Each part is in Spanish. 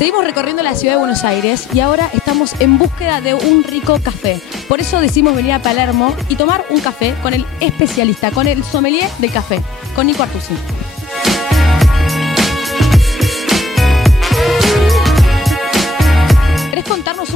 Seguimos recorriendo la ciudad de Buenos Aires y ahora estamos en búsqueda de un rico café. Por eso decidimos venir a Palermo y tomar un café con el especialista, con el sommelier del café, con Nico Artusi.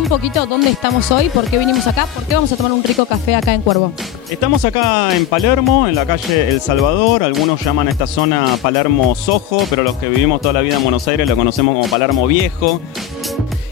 Un poquito dónde estamos hoy? ¿Por qué vinimos acá? ¿Por qué vamos a tomar un rico café acá en Cuervo? Estamos acá en Palermo, en la calle El Salvador. Algunos llaman a esta zona Palermo Sojo, pero los que vivimos toda la vida en Buenos Aires lo conocemos como Palermo Viejo.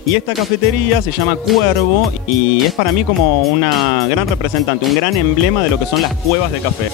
Y esta cafetería se llama Cuervo y es para mí como una gran representante, un gran emblema de lo que son las cuevas de café.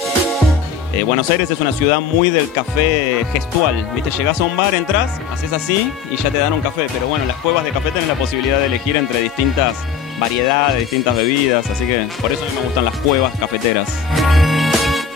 Eh, Buenos Aires es una ciudad muy del café gestual, ¿viste? Llegás a un bar, entras, haces así y ya te dan un café. Pero bueno, las cuevas de café tienen la posibilidad de elegir entre distintas variedades, distintas bebidas, así que por eso a mí me gustan las cuevas cafeteras.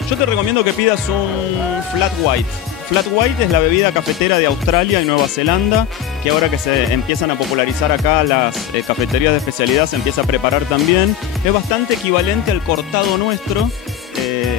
Yo te recomiendo que pidas un flat white. Flat white es la bebida cafetera de Australia y Nueva Zelanda, que ahora que se empiezan a popularizar acá las eh, cafeterías de especialidad se empieza a preparar también. Es bastante equivalente al cortado nuestro, eh,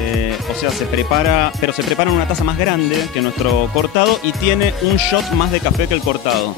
o sea, se prepara, pero se prepara en una taza más grande que nuestro cortado y tiene un shot más de café que el cortado.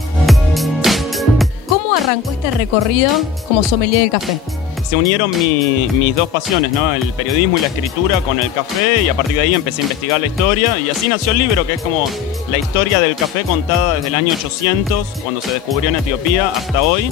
¿Cómo arrancó este recorrido como sommelier del café? Se unieron mi- mis dos pasiones, ¿no? El periodismo y la escritura con el café y a partir de ahí empecé a investigar la historia y así nació el libro, que es como la historia del café contada desde el año 800, cuando se descubrió en Etiopía, hasta hoy.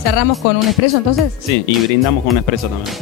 ¿Cerramos con un expreso entonces? Sí, y brindamos con un expreso también.